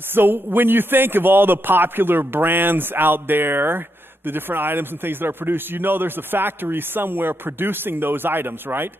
So when you think of all the popular brands out there, the different items and things that are produced, you know there's a factory somewhere producing those items, right?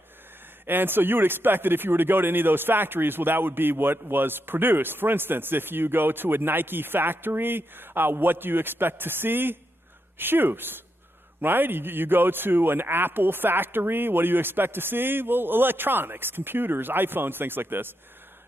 And so you would expect that if you were to go to any of those factories, well, that would be what was produced. For instance, if you go to a Nike factory, uh, what do you expect to see? Shoes, right? You, you go to an Apple factory, what do you expect to see? Well, electronics, computers, iPhones, things like this.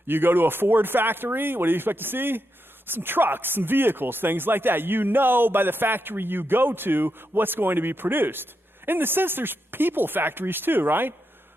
You go to a Ford factory, what do you expect to see? Some trucks, some vehicles, things like that. You know by the factory you go to what's going to be produced. In the sense, there's people factories too, right?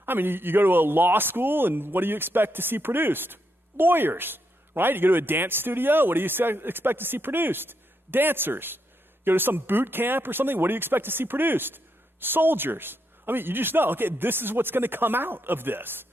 I mean, you, go to a law school and what do you expect to see produced? Lawyers, right? You go to a dance studio, what do you expect to see produced? Dancers. You go to some boot camp or something, what do you expect to see produced? Soldiers. I mean, you just know, okay, this is what's going to come out of this.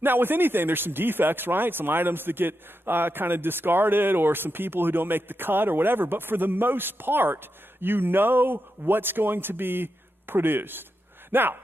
Now, with anything, there's some defects, right? Some items that get uh, kind of discarded or some people who don't make the cut or whatever. But for the most part, you know what's going to be produced. Now,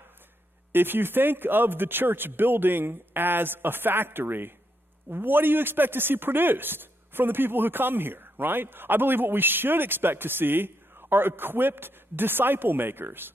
if you think of the church building as a factory, what do you expect to see produced from the people who come here, right? I believe what we should expect to see are equipped disciple makers.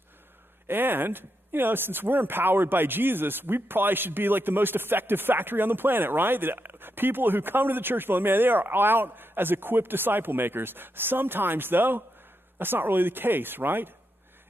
And you know, since we're empowered by Jesus, we probably should be like the most effective factory on the planet, right? That people who come to the church, man, they are out as equipped disciple makers. Sometimes, though, that's not really the case, right?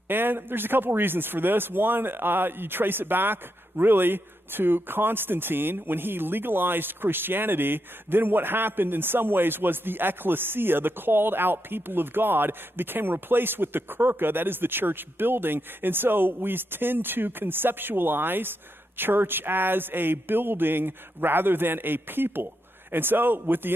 And there's a couple reasons for this. One, uh, you trace it back really to Constantine when he legalized Christianity, then what happened in some ways was the ecclesia, the called out people of God, became replaced with the kirka, that is the church building. And so we tend to conceptualize church as a building rather than a people. And so with the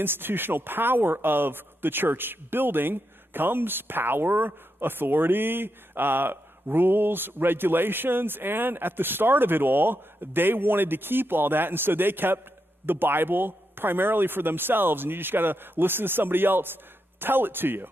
institutional power of the church building comes power, authority, uh, rules, regulations, and at the start of it all, they wanted to keep all that, and so they kept the Bible primarily for themselves, and you just got to listen to somebody else tell it to you.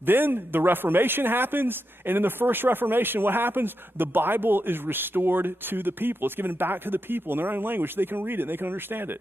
Then the Reformation happens, and in the first Reformation, what happens? The Bible is restored to the people. It's given back to the people in their own language. They can read it, and they can understand it.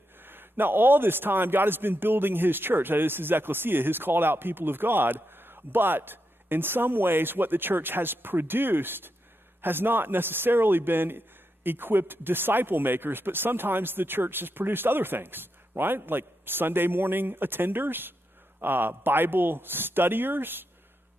Now, all this time, God has been building His church. That is His ecclesia, His called out people of God. But in some ways, what the church has produced has not necessarily been equipped disciple makers, but sometimes the church has produced other things, right? Like Sunday morning attenders, uh, Bible studiers,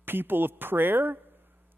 people of prayer.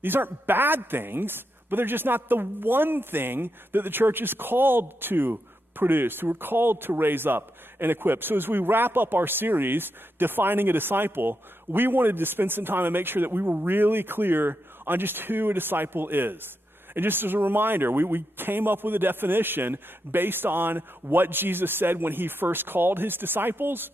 These aren't bad things, but they're just not the one thing that the church is called to produce, who are called to raise up and equip. So as we wrap up our series, Defining a Disciple, we wanted to spend some time and make sure that we were really clear on just who a disciple is. And just as a reminder, we, we came up with a definition based on what Jesus said when he first called his disciples,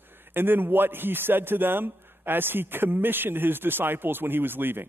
and then what he said to them as he commissioned his disciples when he was leaving.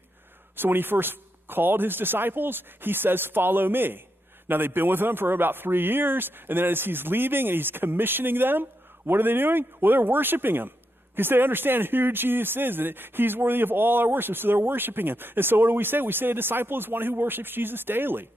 So when he first called his disciples, he says, Follow me. Now they've been with him for about three years, and then as he's leaving and he's commissioning them, what are they doing? Well, they're worshiping him. Because they understand who Jesus is and he's worthy of all our worship. So they're worshiping him. And so what do we say? We say a disciple is one who worships Jesus daily.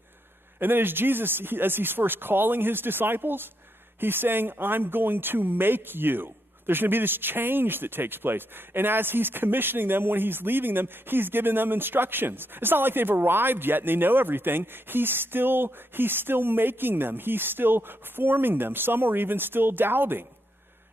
And then as Jesus, as he's first calling his disciples, he's saying, I'm going to make you. There's going to be this change that takes place. And as he's commissioning them, when he's leaving them, he's giving them instructions. It's not like they've arrived yet and they know everything. He's still, he's still making them. He's still forming them. Some are even still doubting.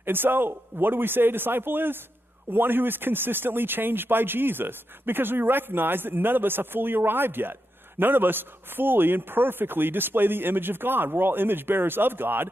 And so, what do we say a disciple is? One who is consistently changed by Jesus. Because we recognize that none of us have fully arrived yet. None of us fully and perfectly display the image of God. We're all image bearers of God,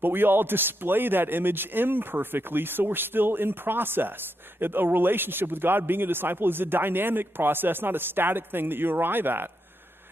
but we all display that image imperfectly, so we're still in process. A relationship with God, being a disciple, is a dynamic process, not a static thing that you arrive at.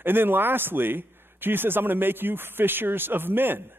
And then lastly, Jesus says, I'm going to make you fishers of men.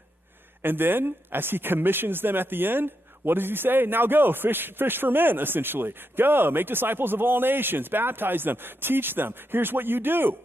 And then, as he commissions them at the end, what does he say? Now go, fish, fish for men, essentially. Go, make disciples of all nations, baptize them, teach them. Here's what you do.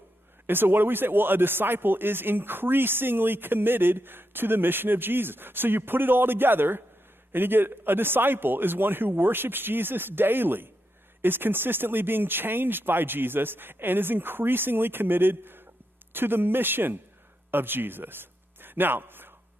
And so what do we say? Well, a disciple is increasingly committed to the mission of Jesus. So you put it all together and you get a disciple is one who worships Jesus daily, is consistently being changed by Jesus, and is increasingly committed to the mission of Jesus. Now,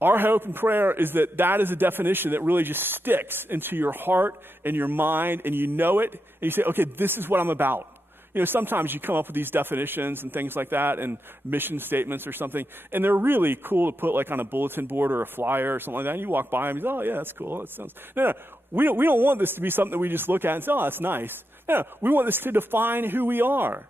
Our hope and prayer is that that is a definition that really just sticks into your heart and your mind, and you know it, and you say, okay, this is what I'm about. You know, sometimes you come up with these definitions and things like that, and mission statements or something, and they're really cool to put like on a bulletin board or a flyer or something like that. And you walk by them, and you say, oh, yeah, that's cool. That sounds. No, no, we don't, we don't want this to be something that we just look at and say, oh, that's nice. No, we want this to define who we are.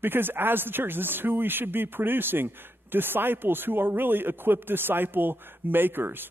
Because as the church, this is who we should be producing disciples who are really equipped disciple makers.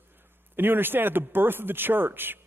And you understand at the birth of the church,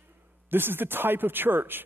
this is the type of church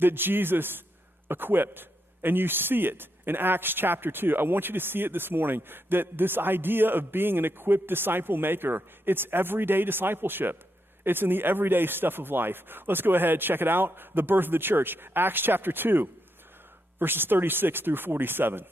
that Jesus equipped. And you see it in Acts chapter 2. I want you to see it this morning that this idea of being an equipped disciple maker, it's everyday discipleship. It's in the everyday stuff of life. Let's go ahead, check it out. The birth of the church. Acts chapter 2, verses 36 through 47.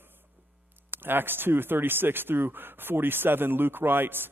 Acts 2, 36 through 47, Luke writes,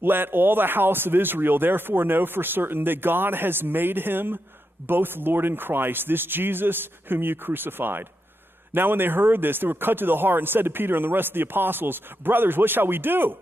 Let all the house of Israel therefore know for certain that God has made him both Lord and Christ, this Jesus whom you crucified. Now, when they heard this, they were cut to the heart and said to Peter and the rest of the apostles, Brothers, what shall we do?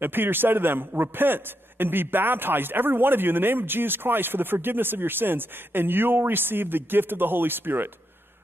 And Peter said to them, Repent and be baptized, every one of you, in the name of Jesus Christ for the forgiveness of your sins, and you'll receive the gift of the Holy Spirit.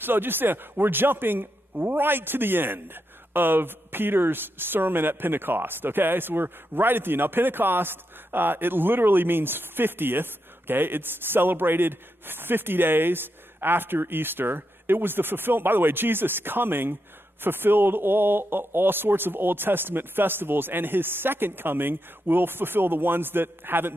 So just uh, we're jumping right to the end of Peter's sermon at Pentecost. Okay, so we're right at the end. Now, Pentecost, uh, it literally means 50th. Okay, it's celebrated 50 days after Easter. It was the fulfillment, by the way, Jesus coming fulfilled all, all sorts of Old Testament festivals, and his second coming will fulfill the ones that haven't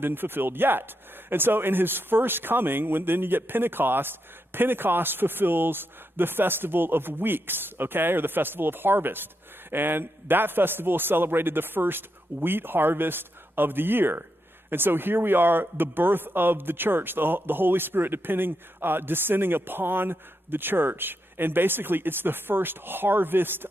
been fulfilled yet. And so in his first coming, when then you get Pentecost, Pentecost fulfills the festival of weeks, okay, or the festival of harvest. And that festival celebrated the first wheat harvest of the year. And so here we are, the birth of the church, the, the Holy Spirit depending, uh, descending upon the church. And basically, it's the first harvest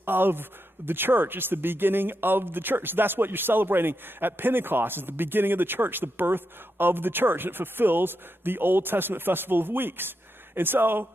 of the church. It's the beginning of the church. So that's what you're celebrating at Pentecost, is the beginning of the church, the birth of the church. It fulfills the Old Testament festival of weeks. And so,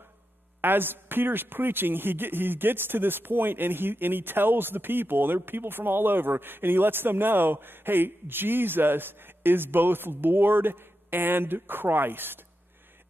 as Peter's preaching, he, get, he gets to this point and he, and he tells the people, there are people from all over, and he lets them know, hey, Jesus is both Lord and Christ.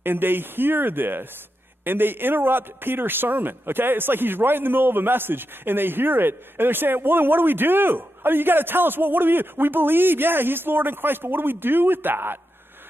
And they hear this and they interrupt Peter's sermon, okay? It's like he's right in the middle of a message and they hear it and they're saying, well, then what do we do? I mean, you got to tell us, well, what do we do? We believe, yeah, he's Lord and Christ, but what do we do with that?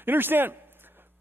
You understand?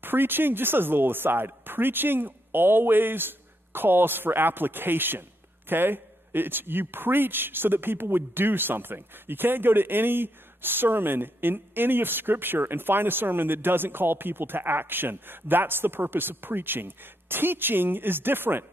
preaching, just as a little aside, preaching always calls for application. Okay? It's you preach so that people would do something. You can't go to any sermon in any of scripture and find a sermon that doesn't call people to action. That's the purpose of preaching. Teaching is different.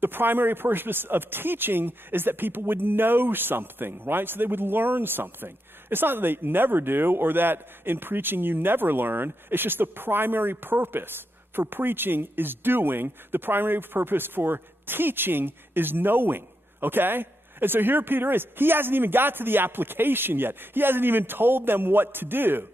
The primary purpose of teaching is that people would know something, right? So they would learn something. It's not that they never do or that in preaching you never learn. It's just the primary purpose for preaching is doing. The primary purpose for teaching is knowing. Okay? And so here Peter is. He hasn't even got to the application yet. He hasn't even told them what to do.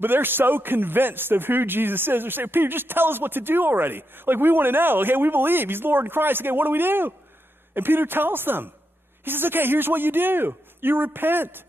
But they're so convinced of who Jesus is. They're saying, Peter, just tell us what to do already. Like, we want to know. Okay, we believe he's Lord in Christ. Okay, what do we do? And Peter tells them. He says, okay, here's what you do. You repent.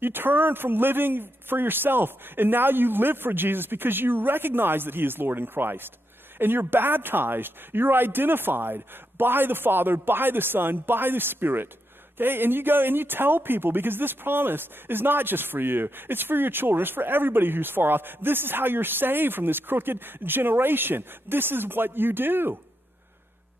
You turn from living for yourself, and now you live for Jesus because you recognize that He is Lord in Christ. And you're baptized. You're identified by the Father, by the Son, by the Spirit Okay, and you go and you tell people because this promise is not just for you. It's for your children. It's for everybody who's far off. This is how you're saved from this crooked generation. This is what you do.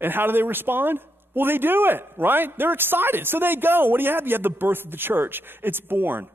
And how do they respond? Well, they do it, right? They're excited. So they go. What do you have? You have the birth of the church. It's born.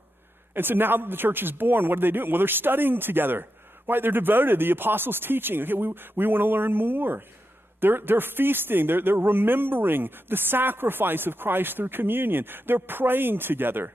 And so now that the church is born, what are they doing? Well, they're studying together, right? They're devoted. The apostles' teaching. Okay, we, we want to learn more. They're, they're feasting. They're, they're remembering the sacrifice of Christ through communion. They're praying together.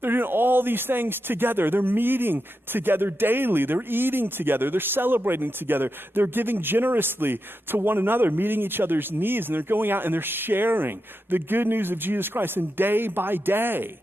They're doing all these things together. They're meeting together daily. They're eating together. They're celebrating together. They're giving generously to one another, meeting each other's needs, and they're going out and they're sharing the good news of Jesus Christ. And day by day,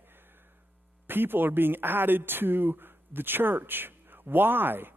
people are being added to the church. Why?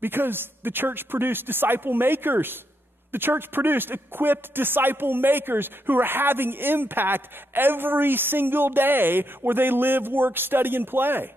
Because the church produced disciple makers. The church produced equipped disciple makers who are having impact every single day where they live, work, study, and play.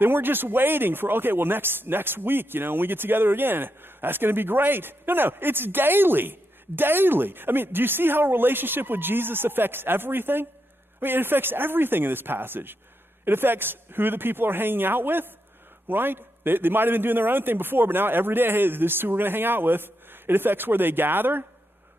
Then we're just waiting for, okay, well, next, next week, you know, when we get together again, that's going to be great. No, no, it's daily. Daily. I mean, do you see how a relationship with Jesus affects everything? I mean, it affects everything in this passage. It affects who the people are hanging out with, right? They, they might have been doing their own thing before, but now every day, hey, this is who we're going to hang out with. It affects where they gather.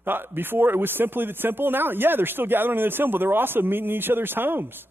Uh, before it was simply the temple. Now, yeah, they're still gathering in the temple. They're also meeting in each other's homes.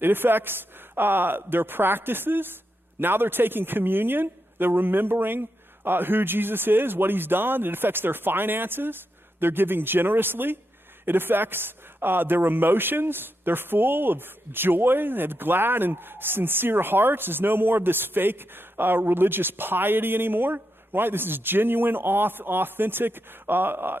It affects uh, their practices. Now they're taking communion. They're remembering uh, who Jesus is, what he's done. It affects their finances. They're giving generously. It affects uh, their emotions. They're full of joy. They have glad and sincere hearts. There's no more of this fake uh, religious piety anymore right? This is genuine, authentic uh, uh,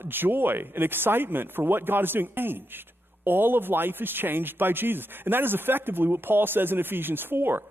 joy and excitement for what God is doing. Changed. All of life is changed by Jesus. And that is effectively what Paul says in Ephesians 4.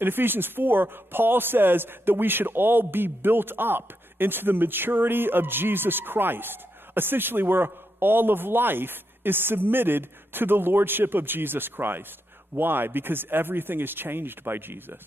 In Ephesians 4, Paul says that we should all be built up into the maturity of Jesus Christ, essentially, where all of life is submitted to the lordship of Jesus Christ. Why? Because everything is changed by Jesus.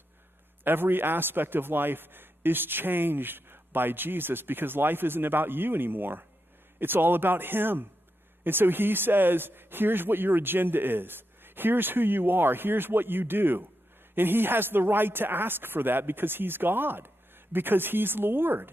Every aspect of life is changed by Jesus because life isn't about you anymore. It's all about Him. And so He says, here's what your agenda is. Here's who you are. Here's what you do. And He has the right to ask for that because He's God, because He's Lord.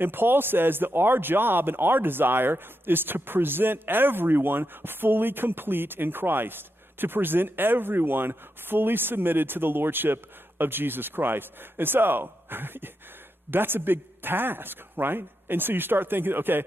And Paul says that our job and our desire is to present everyone fully complete in Christ, to present everyone fully submitted to the Lordship of Jesus Christ. And so, that's a big task, right? And so you start thinking, okay,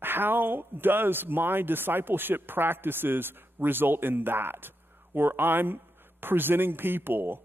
how does my discipleship practices result in that? Where I'm presenting people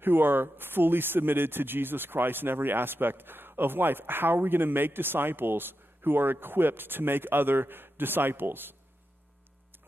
who are fully submitted to Jesus Christ in every aspect of life. How are we going to make disciples who are equipped to make other disciples?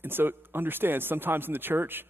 And so understand, sometimes in the church,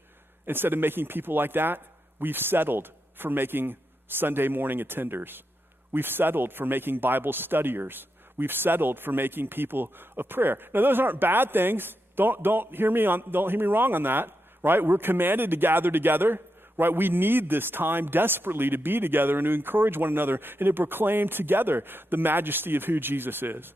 instead of making people like that, we've settled for making Sunday morning attenders. We've settled for making Bible studiers. We've settled for making people of prayer. Now, those aren't bad things. Don't, don't, hear me on, don't hear me wrong on that, right? We're commanded to gather together, right? We need this time desperately to be together and to encourage one another and to proclaim together the majesty of who Jesus is.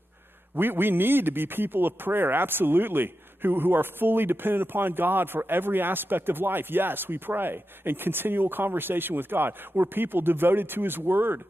We, we need to be people of prayer, absolutely, who, who are fully dependent upon God for every aspect of life. Yes, we pray in continual conversation with God. We're people devoted to His Word.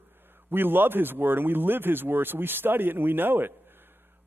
We love His Word and we live His Word, so we study it and we know it.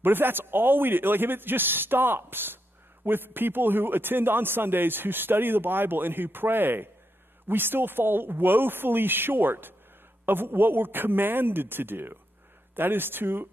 But if that's all we do, like if it just stops with people who attend on Sundays, who study the Bible, and who pray, we still fall woefully short of what we're commanded to do. That is to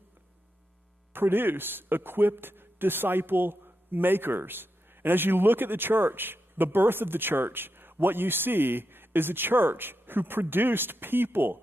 produce equipped disciple makers. And as you look at the church, the birth of the church, what you see is a church who produced people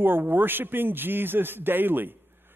who are worshiping Jesus daily,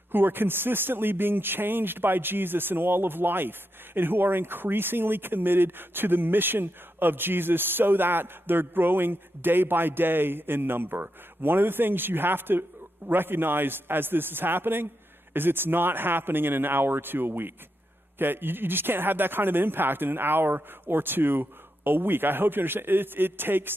who are consistently being changed by Jesus in all of life, and who are increasingly committed to the mission of Jesus so that they're growing day by day in number. One of the things you have to recognize as this is happening is it's not happening in an hour or two a week. Okay, you, you just can't have that kind of impact in an hour or two a week. I hope you understand. It, it takes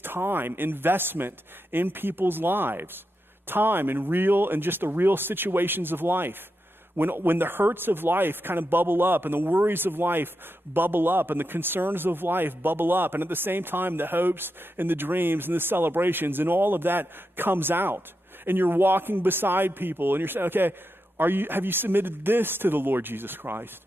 time, investment in people's lives time and real and just the real situations of life. when, when the hurts of life kind of bubble up and the worries of life bubble up and the concerns of life bubble up, and at the same time, the hopes and the dreams and the celebrations and all of that comes out. And you're walking beside people and you're saying, okay, are you, have you submitted this to the Lord Jesus Christ?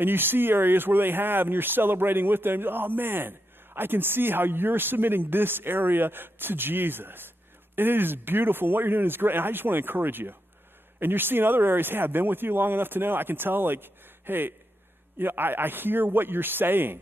And you see areas where they have and you're celebrating with them. Oh man, I can see how you're submitting this area to Jesus. It is beautiful. What you're doing is great. And I just want to encourage you and you're seeing other areas, hey, I've been with you long enough to know, I can tell, like, hey, you know, I, I hear what you're saying,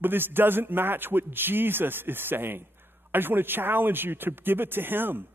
but this doesn't match what Jesus is saying. I just want to challenge you to give it to Him.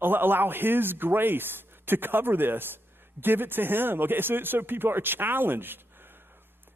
Allow His grace to cover this. Give it to Him. Okay, so, so people are challenged.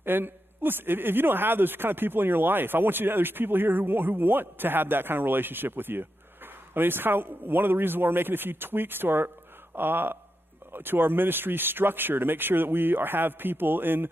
And listen, if, if, you don't have those kind of people in your life, I want you to, there's people here who want, who want to have that kind of relationship with you. I mean, it's kind of one of the reasons why we're making a few tweaks to our, uh, to our ministry structure to make sure that we are, have people in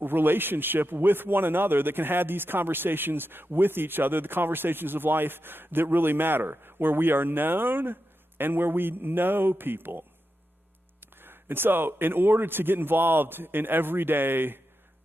relationship with one another that can have these conversations with each other, the conversations of life that really matter, where we are known and where we know people. And so, in order to get involved in everyday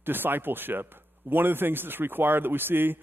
discipleship, one of the things that's required that we see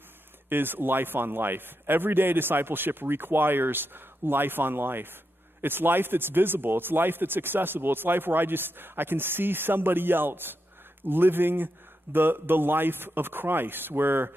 is life on life. Everyday discipleship requires life on life. It's life that's visible. It's life that's accessible. It's life where I just, I can see somebody else living the, the life of Christ, where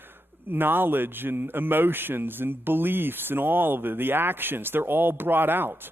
knowledge and emotions and beliefs and all of it, the actions, they're all brought out.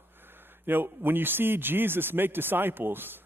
You know, when you see Jesus make disciples,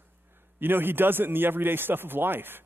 you know, he does it in the everyday stuff of life.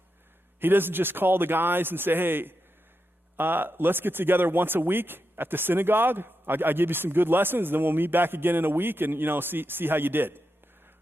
He doesn't just call the guys and say, hey, uh, let's get together once a week at the synagogue. I, I give you some good lessons, then we'll meet back again in a week and, you know, see, see how you did.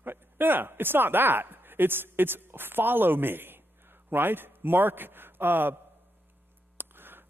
Right? It's not that. It's, it's follow me, right? Mark uh,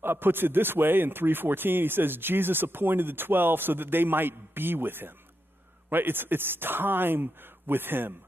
uh, puts it this way in 3.14. He says, Jesus appointed the 12 so that they might be with him, right? It's, it's time with him.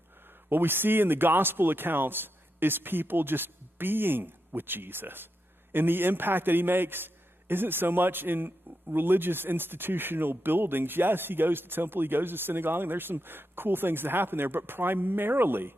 What we see in the gospel accounts is people just being with Jesus. And the impact that he makes isn't so much in religious institutional buildings. Yes, he goes to temple, he goes to synagogue, and there's some cool things that happen there, but primarily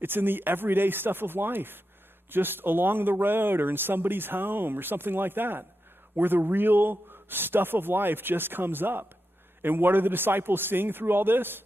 it's in the everyday stuff of life, just along the road or in somebody's home or something like that, where the real stuff of life just comes up. And what are the disciples seeing through all this?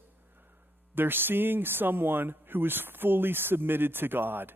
They're seeing someone who is fully submitted to God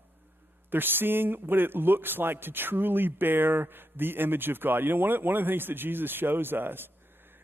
they're seeing what it looks like to truly bear the image of God. You know, one of, one of the things that Jesus shows us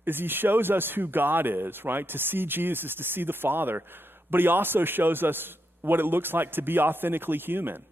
is he shows us who God is, right? To see Jesus is to see the Father. But he also shows us what it looks like to be authentically human.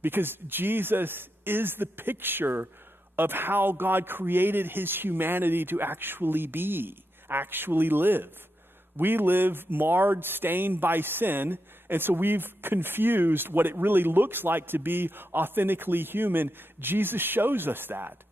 Because Jesus is the picture of how God created his humanity to actually be, actually live. We live marred, stained by sin, and so we've confused what it really looks like to be authentically human. Jesus shows us that.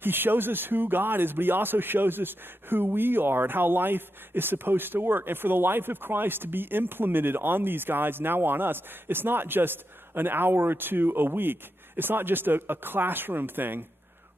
He shows us who God is, but he also shows us who we are and how life is supposed to work. And for the life of Christ to be implemented on these guys, now on us, it's not just an hour or two a week. It's not just a, a classroom thing,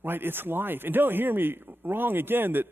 right? It's life. And don't hear me wrong again that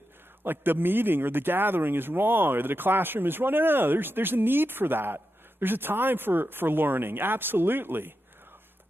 like the meeting or the gathering is wrong or that a classroom is wrong. No, no, no. There's, there's a need for that. There's a time for, for learning, absolutely.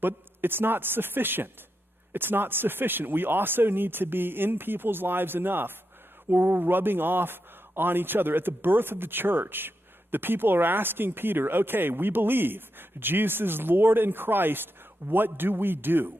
But it's not sufficient. It's not sufficient. We also need to be in people's lives enough where we're rubbing off on each other. At the birth of the church, the people are asking Peter, okay, we believe Jesus is Lord and Christ. What do we do?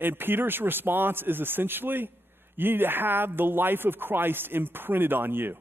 And Peter's response is essentially, you need to have the life of Christ imprinted on you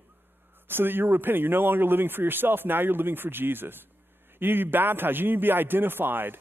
so that you're repenting. You're no longer living for yourself, now you're living for Jesus. You need to be baptized. You need to be identified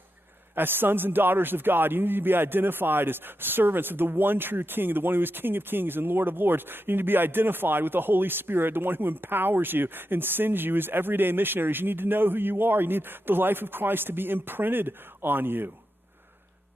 as sons and daughters of God. You need to be identified as servants of the one true King, the one who is King of kings and Lord of lords. You need to be identified with the Holy Spirit, the one who empowers you and sends you as everyday missionaries. You need to know who you are. You need the life of Christ to be imprinted on you.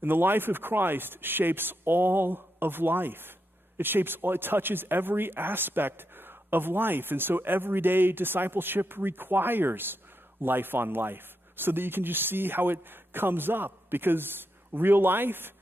And the life of Christ shapes all of life. It shapes it touches every aspect of life. And so everyday discipleship requires life on life so that you can just see how it comes up because real life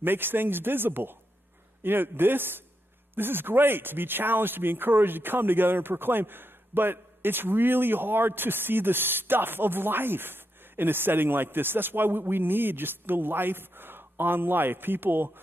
makes things visible. You know, this this is great to be challenged, to be encouraged to come together and proclaim, but it's really hard to see the stuff of life in a setting like this. That's why we, need just the life on life. People,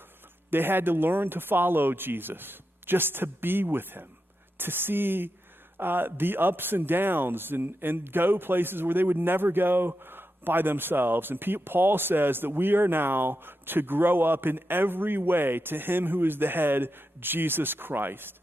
they had to learn to follow Jesus, just to be with him, to see uh, the ups and downs and, and go places where they would never go by themselves. And Paul says that we are now to grow up in every way to Him who is the head, Jesus Christ.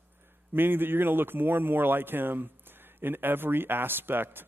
Meaning that you're going to look more and more like Him in every aspect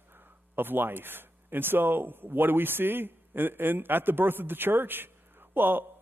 of life. And so, what do we see in, in, at the birth of the church? Well,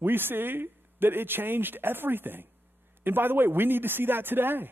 we see that it changed everything. And by the way, we need to see that today.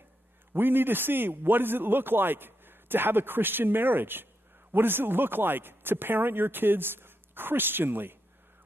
We need to see what does it look like to have a Christian marriage? What does it look like to parent your kids Christianly?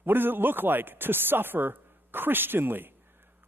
What does it look like to suffer Christianly?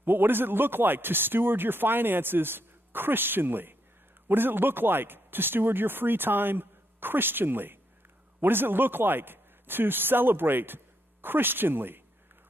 What, does it look like to steward your finances Christianly? What does it look like to steward your free time Christianly? What does it look like to celebrate Christianly?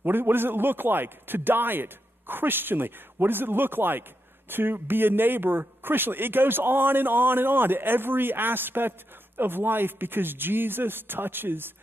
What, what does it look like to diet Christianly? What does it look like to be a neighbor Christianly? It goes on and on and on to every aspect of life because Jesus touches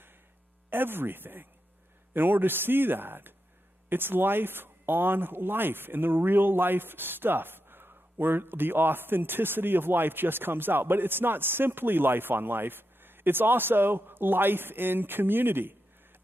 everything. In order to see that, it's life on life in the real life stuff where the authenticity of life just comes out. But it's not simply life on life, it's also life in community.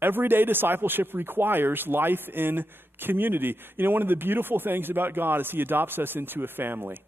Everyday discipleship requires life in community. You know, one of the beautiful things about God is He adopts us into a family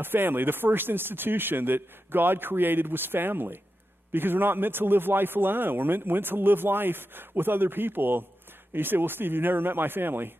a family. The first institution that God created was family because we're not meant to live life alone. We're meant, meant to live life with other people. And you say, Well, Steve, you've never met my family.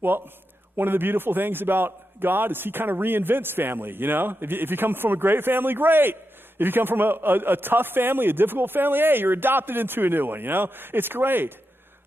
Well, one of the beautiful things about God is He kind of reinvents family. You know, if you, if you come from a great family, great. If you come from a, a, a tough family, a difficult family, hey, you're adopted into a new one. You know, it's great.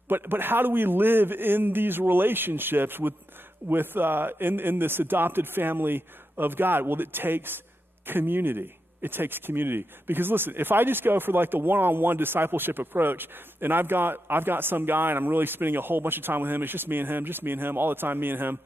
But but how do we live in these relationships with with uh, in in this adopted family of God? Well, it takes community. It takes community. Because listen, if I just go for like the one-on-one discipleship approach, and I've got I've got some guy and I'm really spending a whole bunch of time with him, it's just me and him, just me and him, all the time, me and him.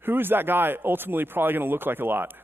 Who is that guy ultimately probably going to look like a lot?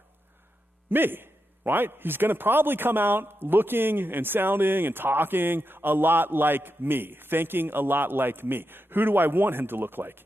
Me, right? He's going to probably come out looking and sounding and talking a lot like me, thinking a lot like me. Who do I want him to look like?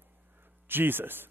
Jesus.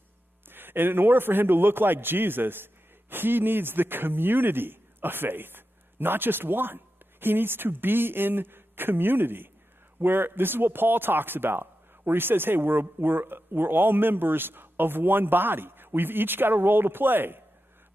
And in order for him to look like Jesus, he needs the community of faith, not just one. He needs to be in community where this is what Paul talks about, where he says, hey, we're, we're, we're all members of one body. We've each got a role to play.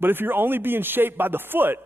But if you're only being shaped by the foot,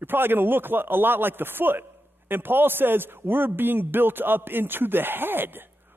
you're probably going to look a lot like the foot. And Paul says we're being built up into the head,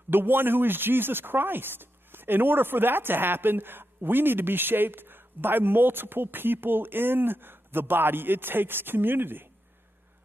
the one who is Jesus Christ. In order for that to happen, we need to be shaped by multiple people in the body. It takes community.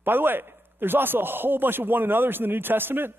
By the way, there's also a whole bunch of one another's in the New Testament.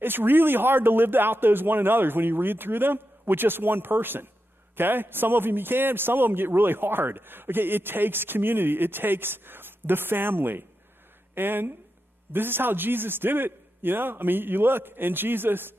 It's really hard to live out those one another's when you read through them with just one person. Okay? Some of them you can, some of them get really hard. Okay, it takes community, it takes the family. And this is how Jesus did it. You know, I mean, you look, and Jesus,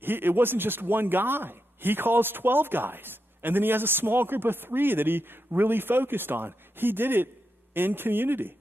he, it wasn't just one guy. He calls 12 guys. And then he has a small group of three that he really focused on. He did it in community.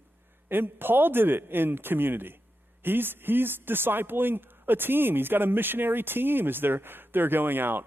And Paul did it in community. He's, he's discipling a team. He's got a missionary team as they're, they're going out.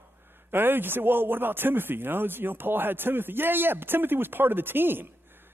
And you say, well, what about Timothy? You know, you know, Paul had Timothy. Yeah, yeah, but Timothy was part of the team.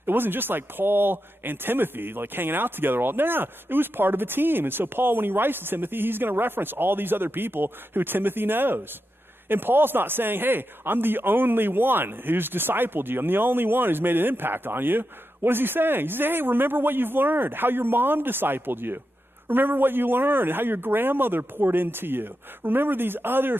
It wasn't just like Paul and Timothy like hanging out together all. No, no, it was part of a team. And so Paul, when he writes to Timothy, he's going to reference all these other people who Timothy knows. And Paul's not saying, hey, I'm the only one who's discipled you. I'm the only one who's made an impact on you. What is he saying? He's saying, hey, remember what you've learned, how your mom discipled you. Remember what you learned, and how your grandmother poured into you. Remember these other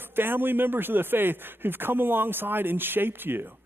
family members of the faith who've come alongside and shaped you.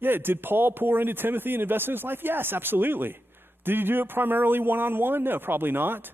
Yeah, did Paul pour into Timothy and invest in his life? Yes, absolutely. Did he do it primarily one on one? No, probably not.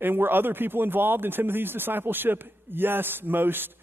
And were other people involved in Timothy's discipleship? Yes, most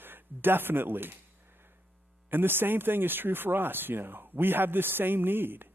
Definitely. And the same thing is true for us, you know. We have this same need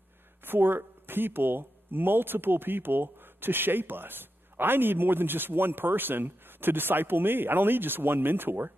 for people, multiple people, to shape us. I need more than just one person to disciple me. I don't need just one mentor.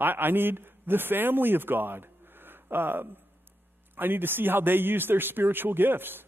I, I need the family of God. Uh, I need to see how they use their spiritual gifts.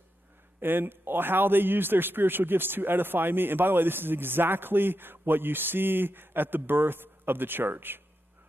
and how they use their spiritual gifts to edify me. And by the way, this is exactly what you see at the birth of the church.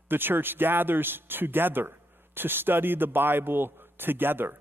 The church gathers together to study the Bible together.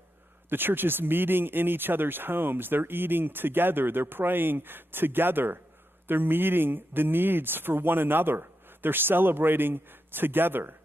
The church is meeting in each other's homes. They're eating together. They're praying together. They're meeting the needs for one another. They're celebrating together.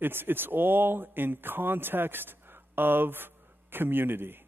It's, it's all in context of community.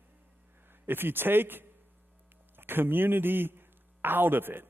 If you take community out of it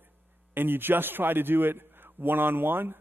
and you just try to do it one on one,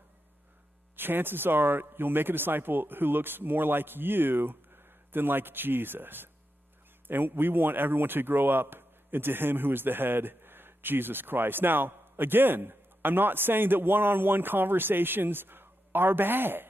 chances are you'll make a disciple who looks more like you than like Jesus. And we want everyone to grow up into Him who is the head, Jesus Christ. Now, again, I'm not saying that one on one conversations are bad.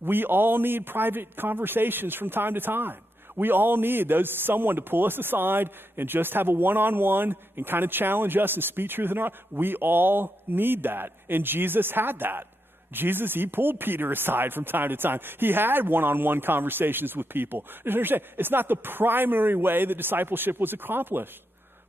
We all need private conversations from time to time. We all need those someone to pull us aside and just have a one-on-one and kind of challenge us and speak truth in our. We all need that, and Jesus had that. Jesus, he pulled Peter aside from time to time. He had one-on-one conversations with people. understand, it's not the primary way that discipleship was accomplished.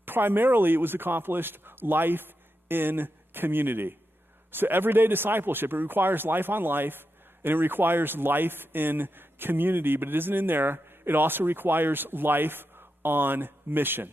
Primarily, it was accomplished life in community. So everyday discipleship, it requires life on life, and it requires life in community, but it isn't in there it also requires life on mission.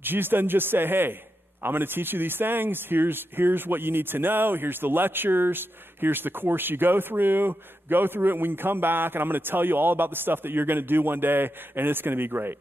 Jesus doesn't just say, hey, I'm going to teach you these things. Here's, here's what you need to know. Here's the lectures. Here's the course you go through. Go through it and we can come back and I'm going to tell you all about the stuff that you're going to do one day and it's going to be great.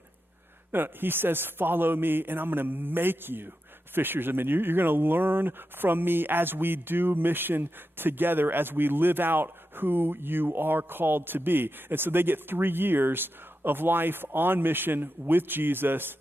No, he says, follow me and I'm going to make you fishers of men. You're, you're going to learn from me as we do mission together, as we live out who you are called to be. And so they get three years of life on mission with Jesus,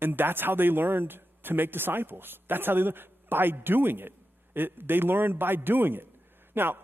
and that's how they learned to make disciples. That's how they learned by doing it. it they learned by doing it. Now,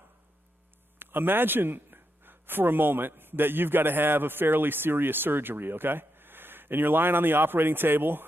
imagine for a moment that you've got to have a fairly serious surgery, okay? And you're lying on the operating table,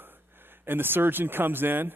and the surgeon comes in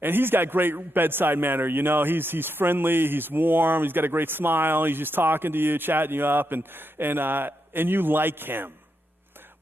and he's got great bedside manner, you know. He's, he's friendly, he's warm, he's got a great smile, he's just talking to you, chatting you up, and, and, uh, and you like him.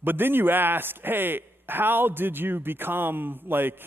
But then you ask, hey, how did you become, like,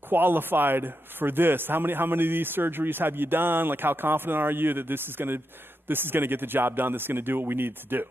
qualified for this? How many, how many of these surgeries have you done? Like, how confident are you that this is gonna, this is gonna get the job done, this is gonna do what we need to do?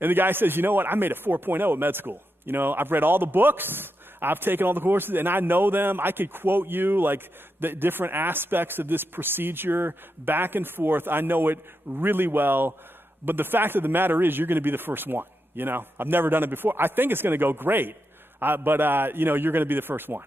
And the guy says, you know what, I made a 4.0 at med school. You know, I've read all the books, I've taken all the courses and I know them. I could quote you like the different aspects of this procedure back and forth. I know it really well. But the fact of the matter is, you're going to be the first one. You know, I've never done it before. I think it's going to go great, uh, but uh, you know, you're going to be the first one.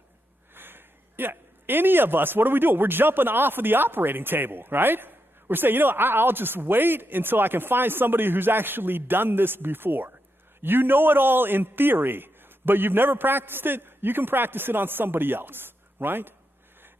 Yeah, any of us, what are we doing? We're jumping off of the operating table, right? We're saying, you know, I'll just wait until I can find somebody who's actually done this before. You know it all in theory, but you've never practiced it, you can practice it on somebody else, right?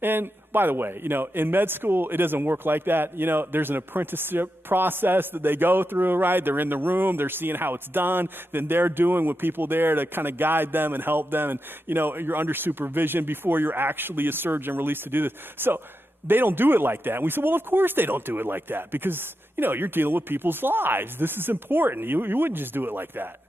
And by the way, you know, in med school, it doesn't work like that. You know, there's an apprenticeship process that they go through, right? They're in the room, they're seeing how it's done, then they're doing with people there to kind of guide them and help them. And, you know, you're under supervision before you're actually a surgeon released to do this. So they don't do it like that. And we said, well, of course they don't do it like that because, you know, you're dealing with people's lives. This is important. You, you wouldn't just do it like that.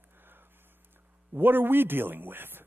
What are we dealing with?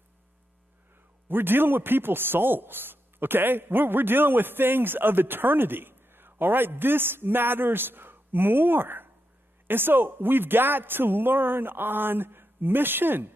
We're dealing with people's souls, okay? We're, we're dealing with things of eternity, all right? This matters more. And so we've got to learn on mission.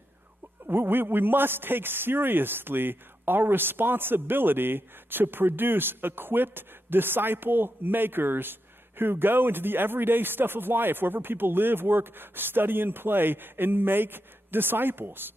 We, we, we must take seriously our responsibility to produce equipped disciple makers who go into the everyday stuff of life, wherever people live, work, study, and play, and make disciples.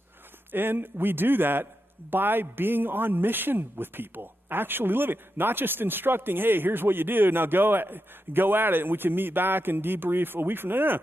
And we do that by being on mission with people, actually living, not just instructing, hey, here's what you do, now go at, go at it, and we can meet back and debrief a week from now. No, no.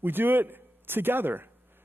We do it together.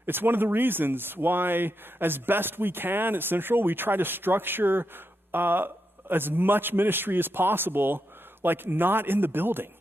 It's one of the reasons why, as best we can at Central, we try to structure uh, as much ministry as possible, like not in the building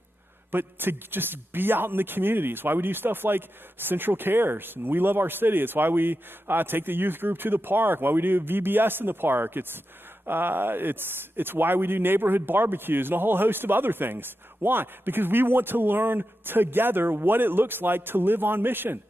but to just be out in the communities. Why we do stuff like Central Cares, and we love our city. It's why we uh, take the youth group to the park. Why we do VBS in the park. It's uh, it's it's why we do neighborhood barbecues and a whole host of other things. Why? Because we want to learn together what it looks like to live on mission.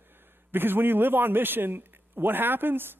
Because when you live on mission, what happens?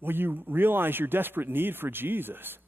Well, you realize your desperate need for Jesus.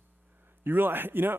You realize, you know,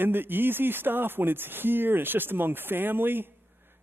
and the easy stuff when it's here and it's just among family,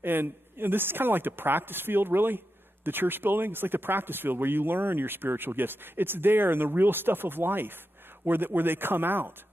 and this is kind of like the practice field, really. The church building, it's like the practice field where you learn your spiritual gifts. It's there in the real stuff of life where, the, where they come out.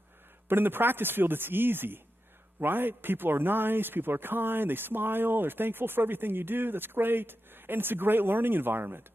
But in the practice field, it's easy, right? People are nice, people are kind, they smile, they're thankful for everything you do. That's great. And it's a great learning environment.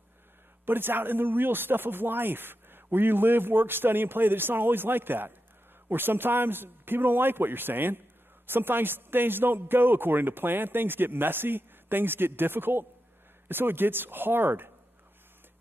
But it's out in the real stuff of life where you live, work, study, and play that it's not always like that. Where sometimes people don't like what you're saying. Sometimes things don't go according to plan. Things get messy. Things get difficult. And so it gets hard.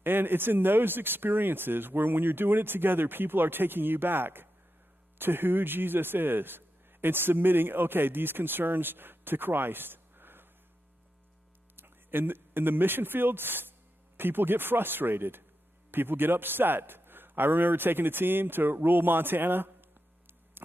And it's in those experiences where when you're doing it together, people are taking you back to who Jesus is and submitting, okay, these concerns to Christ. In, in the mission fields, people get frustrated, people get upset. I remember taking a team to rural Montana,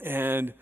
and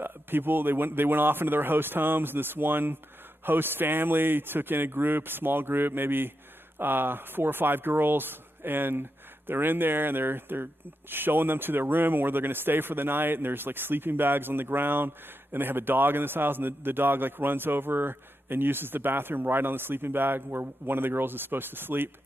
uh, people they went they went off into their host homes. This one host family took in a group, small group, maybe uh, four or five girls, and they're in there and they're they're showing them to their room and where they're going to stay for the night. And there's like sleeping bags on the ground, and they have a dog in this house, and the, the dog like runs over and uses the bathroom right on the sleeping bag where one of the girls is supposed to sleep.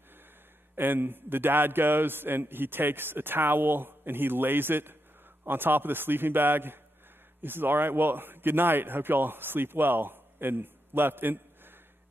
And the dad goes and he takes a towel and he lays it on top of the sleeping bag. He says, All right, well, good night. Hope y'all sleep well. And left. And,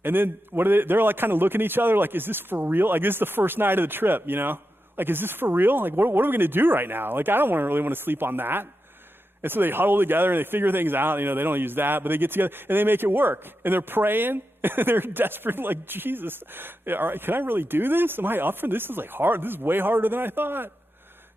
and then what are they? They're like kind of looking at each other like, Is this for real? Like, this is the first night of the trip, you know? Like, is this for real? Like, what, what are we going to do right now? Like, I don't want to really want to sleep on that. And so they huddle together and they figure things out. You know, they don't use that, but they get together and they make it work. And they're praying and they're desperate, like, Jesus, all right, can I really do this? Am I up for this? This is like hard. This is way harder than I thought.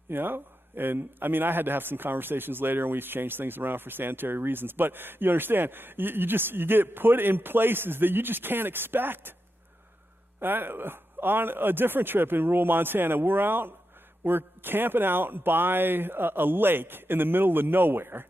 You know? And I mean, I had to have some conversations later and we changed things around for sanitary reasons. But you understand, you, you just, you get put in places that you just can't expect. Uh, on a different trip in rural Montana, we're out, we're camping out by a, a lake in the middle of nowhere.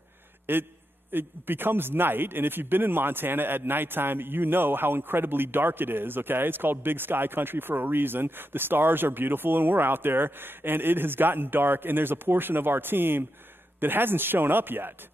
It becomes night, and if you've been in Montana at nighttime, you know how incredibly dark it is, okay? It's called Big Sky Country for a reason. The stars are beautiful, and we're out there, and it has gotten dark, and there's a portion of our team that hasn't shown up yet.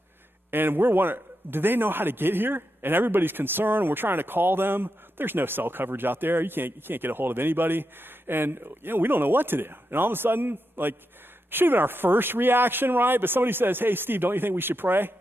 And we're wondering, do they know how to get here? And everybody's concerned, we're trying to call them. There's no cell coverage out there. You can't, you can't get a hold of anybody. And, you know, we don't know what to do. And all of a sudden, like, should have been our first reaction, right? But somebody says, hey, Steve, don't you think we should pray?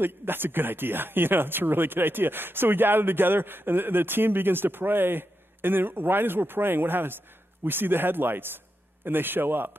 Like, that's a good idea. You know, it's a really good idea. So we gather together and the, the, team begins to pray. And then right as we're praying, what happens? We see the headlights and they show up.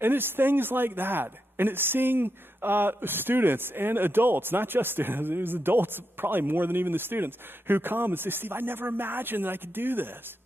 And it's things like that. And it's seeing uh, students and adults, not just students, it was adults probably more than even the students, who come and say, Steve, I never imagined that I could do this.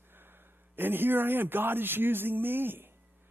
And here I am. God is using me.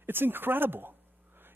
It's incredible.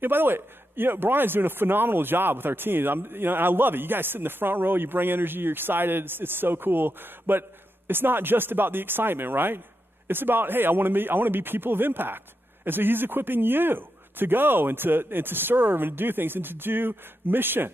Know, by the way, you know, Brian's doing a phenomenal job with our team. I'm, you know, I love it. You guys sit in the front row, you bring energy, you're excited. It's, it's so cool. But it's not just about the excitement, right? It's about, hey, I want to be, I want to be people of impact. And so he's equipping you to go and to, and to serve and to do things and to do mission.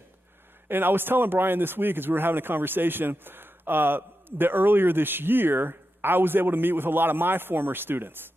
And I was telling Brian this week as we were having a conversation uh, that earlier this year, I was able to meet with a lot of my former students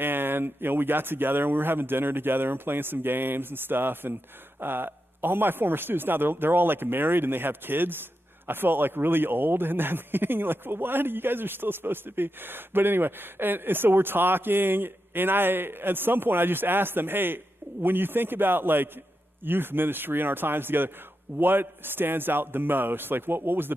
and you know we got together and we were having dinner together and playing some games and stuff and uh, all my former students now they're, they're all like married and they have kids. I felt like really old in that meeting like well what? You guys are still supposed to be. But anyway and, and so we're talking and i at some point i just asked them hey when you think about like youth ministry and our times together what stands out the most? Like what, what was the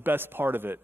best part of it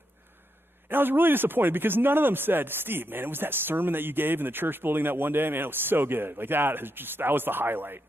and I was really disappointed because none of them said, Steve, man, it was that sermon that you gave in the church building that one day, man, it was so good. Like that is just, that was the highlight.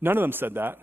None of them said that.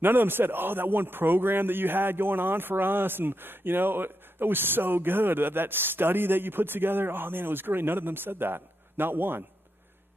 None of them said, oh, that one program that you had going on for us and, you know, that was so good. That study that you put together, oh man, it was great. None of them said that. Not one.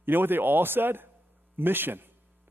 You know what they all said? Mission.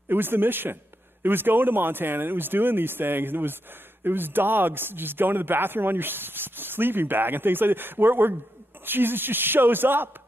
It was the mission. It was going to Montana and it was doing these things and it was it was dogs just going to the bathroom on your sleeping bag and things like that, where, where Jesus just shows up.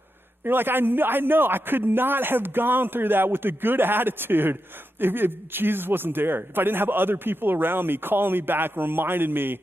You're like, I know, I know, I could not have gone through that with a good attitude if, if Jesus wasn't there. If I didn't have other people around me calling me back, reminding me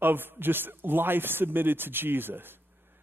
of just life submitted to Jesus.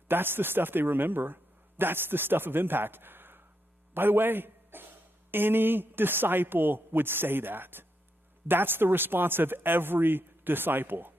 That's the stuff they remember. That's the stuff of impact. By the way, any disciple would say that. That's the response of every disciple.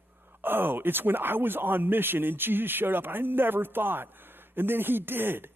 Oh, it's when I was on mission and Jesus showed up. I never thought. And then he did.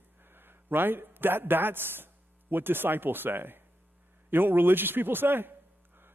Right? That, that's what disciples say. You know what religious people say?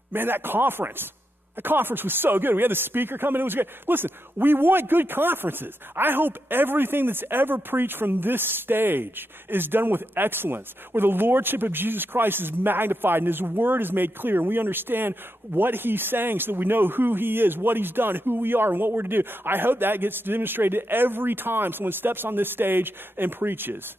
Man, that conference, that conference was so good. We had the speaker come in, it was great. Listen, we want good conferences. I hope everything that's ever preached from this stage is done with excellence, where the Lordship of Jesus Christ is magnified and His Word is made clear, and we understand what He's saying so that we know who He is, what He's done, who we are, and what we're to do. I hope that gets demonstrated every time someone steps on this stage and preaches.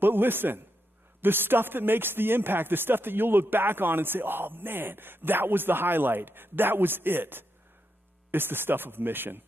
But listen, the stuff that makes the impact, the stuff that you'll look back on and say, oh man, that was the highlight. That was it. It's the stuff of mission.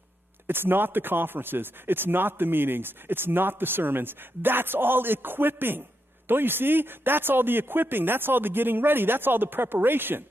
It's not the conferences. It's not the meetings. It's not the sermons. That's all equipping. Don't you see? That's all the equipping. That's all the getting ready. That's all the preparation.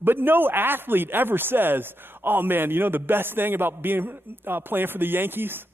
But no athlete ever says, oh man, you know the best thing about being uh, playing for the Yankees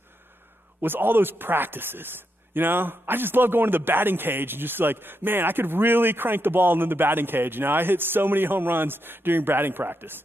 was all those practices. You know, I just love going to the batting cage and just like, man, I could really crank the ball in the batting cage. You know, I hit so many home runs during batting practice.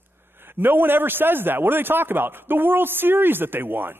No one ever says that. What do they talk about? The World Series that they won.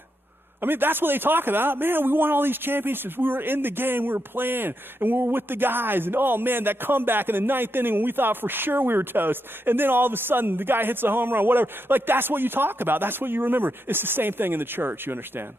I mean, that's what they talk about. Man, we won all these championships. We were in the game. We were playing and we were with the guys. And oh man, that comeback in the ninth inning when we thought for sure we were toast. And then all of a sudden the guy hits a home run, whatever. Like that's what you talk about. That's what you remember. It's the same thing in the church. You understand?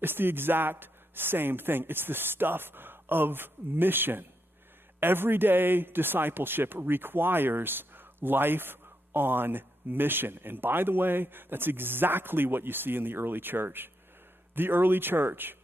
It's the exact same thing. It's the stuff of mission. Everyday discipleship requires life on mission. And by the way, that's exactly what you see in the early church. The early church,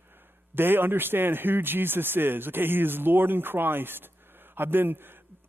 they understand who Jesus is. Okay, he is Lord in Christ. I've been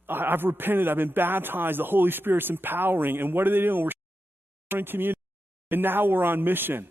I've repented, I've been baptized, the Holy Spirit's empowering. And what are they doing? We're in community. And now we're on mission.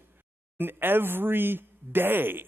And every day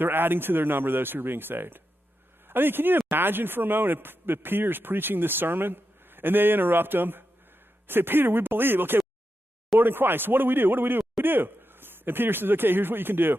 they're adding to their number those who are being saved. I mean, can you imagine for a moment if, if Peter's preaching this sermon and they interrupt him? Say, Peter, we believe. Okay, Lord in Christ. What do we do? What do we do? What do we do? And Peter says, okay, here's what you can do.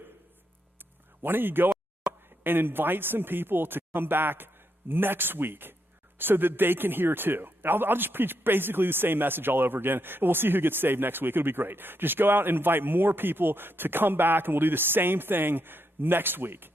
Why don't you go out and invite some people to come back next week so that they can hear too. I'll, I'll, just preach basically the same message all over again, and we'll see who gets saved next week. It'll be great. Just go out and invite more people to come back, and we'll do the same thing next week.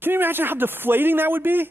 Can you imagine how deflating that would be?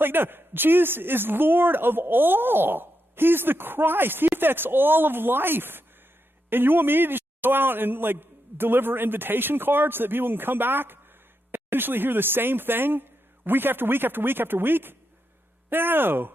Like, no, Jesus is Lord of all. He's the Christ. He affects all of life. And you want me to go out and like deliver invitation cards so that people can come back and eventually hear the same thing week after week after week after week? No.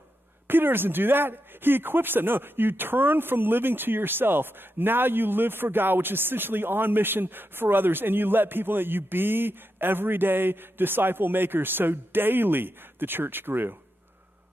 Peter doesn't do that. He equips them. No, you turn from living to yourself. Now you live for God, which is essentially on mission for others, and you let people know you be everyday disciple makers. So daily the church grew.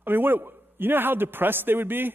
I mean, what, you know how depressed they would be?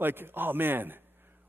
Like, oh man,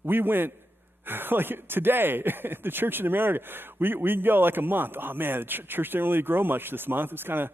we went like today, the church in America, we, we go like a month. Oh man, the ch- church didn't really grow much this month. It's kind of,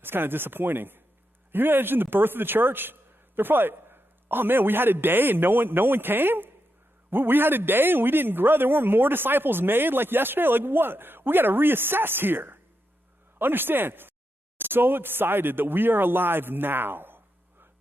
it's kind of disappointing. You imagine the birth of the church? They're probably, oh man, we had a day and no one, no one came? We, we had a day and we didn't grow. There weren't more disciples made like yesterday. Like what? We got to reassess here. Understand, so excited that we are alive now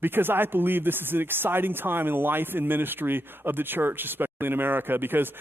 because I believe this is an exciting time in life and ministry of the church, especially in America, because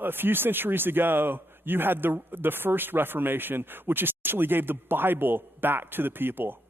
a few centuries ago, you had the, the first Reformation, which essentially gave the Bible back to the people.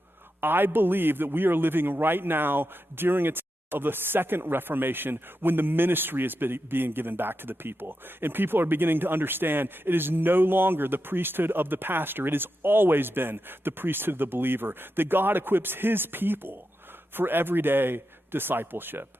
I believe that we are living right now during a of the second Reformation when the ministry is being given back to the people. And people are beginning to understand it is no longer the priesthood of the pastor, it has always been the priesthood of the believer. That God equips his people for everyday discipleship.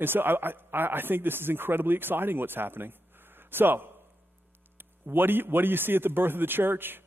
And so I, I, I think this is incredibly exciting what's happening. So, what do you, what do you see at the birth of the church?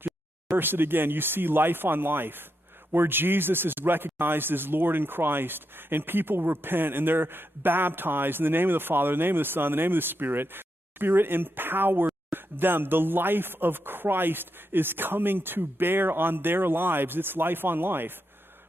Just verse it again. You see life on life where Jesus is recognized as Lord in Christ and people repent and they're baptized in the name of the Father, the name of the Son, the name of the Spirit. Spirit empowers them. The life of Christ is coming to bear on their lives. It's life on life.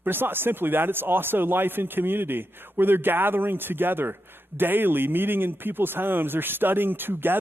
But it's not simply that, it's also life in community where they're gathering together daily, meeting in people's homes, they're studying together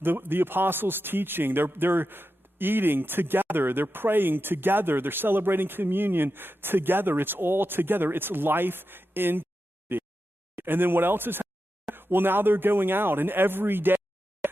the, the apostles' teaching, they're, they're eating together. They're praying together. They're celebrating communion together. It's all together. It's life in community. And then what else is happening? Well, now they're going out, and every day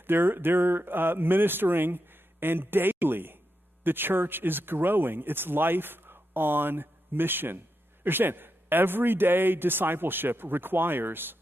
they're, they're uh, ministering, and daily the church is growing. It's life on mission. Understand, everyday discipleship requires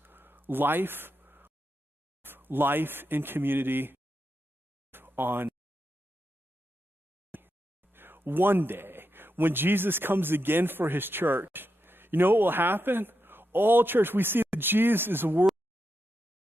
life, life in community on one day when Jesus comes again for his church. You know what will happen? All church, we see that Jesus is worthy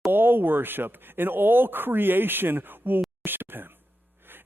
all worship, and all creation will worship him.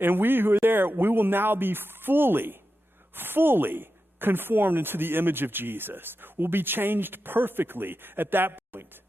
And we who are there, we will now be fully, fully conformed into the image of Jesus. We'll be changed perfectly at that point.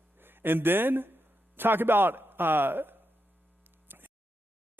And then talk about uh,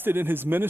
in his ministry,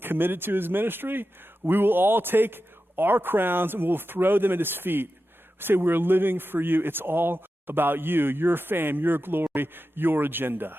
committed to his ministry. We will all take our crowns and we'll throw them at his feet. Say, We're living for you. It's all about you, your fame, your glory, your agenda.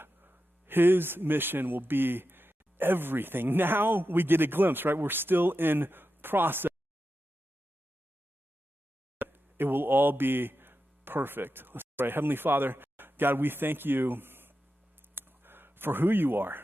His mission will be everything. Now we get a glimpse, right? We're still in process. It will all be perfect. Let's pray. Heavenly Father, God, we thank you for who you are.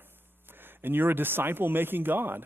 And you're a disciple making God.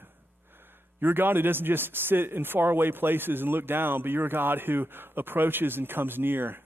You're a God who doesn't just sit in faraway places and look down, but you're a God who approaches and comes near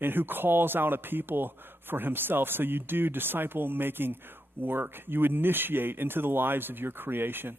and who calls out a people for himself. So you do disciple making work. You initiate into the lives of your creation.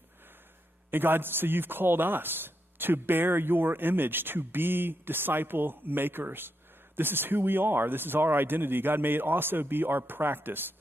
And God, so you've called us to bear your image, to be disciple makers. This is who we are. This is our identity. God, may it also be our practice.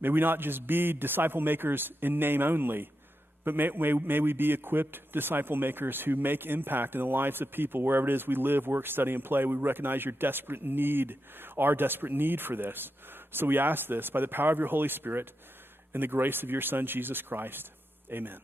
May we not just be disciple makers in name only, but may, may, may we be equipped disciple makers who make impact in the lives of people wherever it is we live, work, study, and play. We recognize your desperate need, our desperate need for this. So we ask this by the power of your Holy Spirit and the grace of your Son, Jesus Christ. Amen.